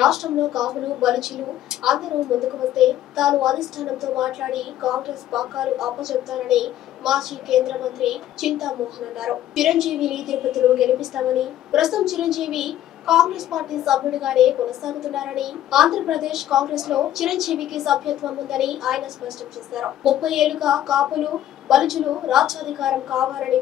రాష్ట్రంలో కాపులు బలుచులు అందరూ ముందుకు వస్తే తాను అధిష్టానంతో మాట్లాడి కాంగ్రెస్ పాకాలు అప్పచెప్తానని మాజీ కేంద్ర మంత్రి చింతామోహన్ అన్నారు. చిరంజీవిని తిరుపతిలో గెలిపిస్తామని ప్రస్తుతం చిరంజీవి కాంగ్రెస్ పార్టీ సభ్యుడిగానే కొనసాగుతున్నారని ఆంధ్రప్రదేశ్ కాంగ్రెస్లో చిరంజీవికి సభ్యత్వం ఉందని ఆయన స్పష్టం చేశారు. ముప్పై ఏళ్ళుగా కాపులు బలుచులు రాజ్యాధికారం కావాలని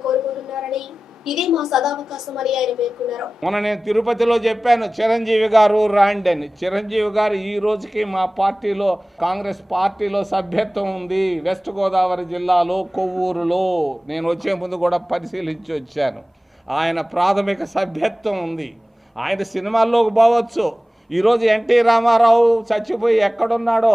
కోరుకుంటున్నారని ఇదే మా సదావకాశం అని ఆయన పేర్కొన్నారు. మొన్న నేను తిరుపతిలో చెప్పాను చిరంజీవి గారు రాండి అని. చిరంజీవి గారు ఈ రోజుకి మా పార్టీలో కాంగ్రెస్ పార్టీలో సభ్యత్వం ఉంది. వెస్ట్ గోదావరి జిల్లాలో కొవ్వూరులో. నేను వచ్చే ముందు కూడా పరిశీలించి వచ్చాను. ఆయన ప్రాథమిక సభ్యత్వం ఉంది. ఆయన సినిమాల్లోకి పోవచ్చు. ఈరోజు ఎన్టీ రామారావు చచ్చిపోయి ఎక్కడున్నాడో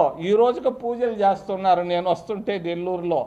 ఈ రోజుకు పూజలు చేస్తున్నారు. నేను వస్తుంటే నెల్లూరులో.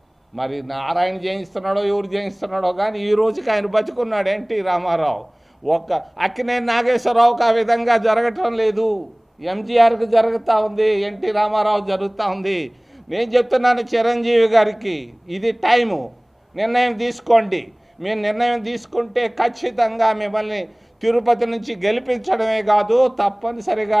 మరి నారాయణ జయిస్తున్నాడో ఎవరు జయిస్తున్నాడో కానీ ఈ రోజుకి ఆయన బతుకున్నాడు ఎన్టీ రామారావు. ఒక్క అక్కినే నాగేశ్వరరావుకి ఆ విధంగా జరగటం లేదు. ఎంజీఆర్కి జరుగుతూ ఉంది ఎన్టీ రామారావు జరుగుతూ ఉంది. నేను చెప్తున్నాను చిరంజీవి గారికి ఇది టైము. నిర్ణయం తీసుకోండి. మీరు నిర్ణయం తీసుకుంటే ఖచ్చితంగా మిమ్మల్ని తిరుపతి నుంచి గెలిపించడమే కాదు తప్పనిసరిగా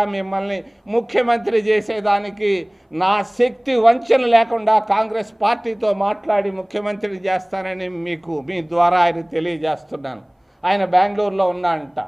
మిమ్మల్ని ముఖ్యమంత్రి చేసేదానికి నా శక్తి వంచన లేకుండా కాంగ్రెస్ పార్టీతో మాట్లాడి ముఖ్యమంత్రి చేస్తానని మీకు మీ ద్వారా ఆయన తెలియజేస్తున్నాను. ఆయన బెంగళూరులో ఉన్నా అంట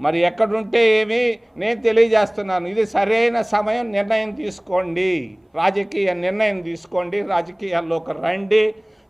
మరి ఎక్కడుంటే ఏమి? నేను తెలియజేస్తున్నాను. ఇది సరైన సమయం నిర్ణయం తీసుకోండి. రాజకీయ నిర్ణయం తీసుకోండి. రాజకీయాల్లోకి రండి.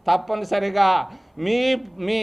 తప్పనిసరిగా మీ మీ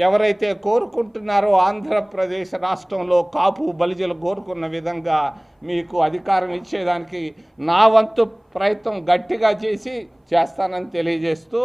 ఎవరైతే కోరుకుంటున్నారో ఆంధ్రప్రదేశ్ రాష్ట్రంలో కాపు బలిజలు కోరుకున్న విధంగా మీకు అధికారం ఇచ్చేదానికి నా వంతు ప్రయత్నం గట్టిగా చేసి చేస్తానని తెలియజేస్తూ